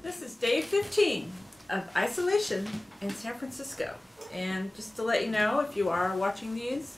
This is day 15 of isolation in San Francisco. And just to let you know, if you are watching these,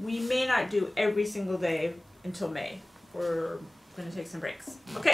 we may not do every single day until May. We're going to take some breaks. Okay,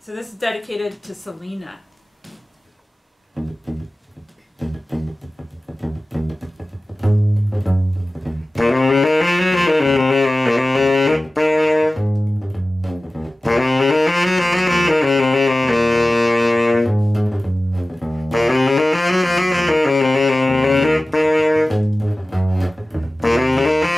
so this is dedicated to Selina.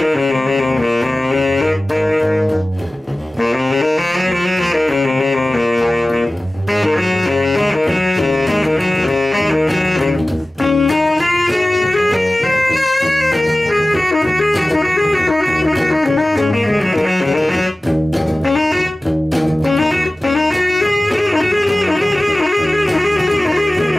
That's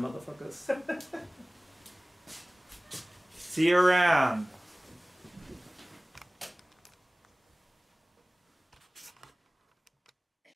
Motherfuckers. See you around.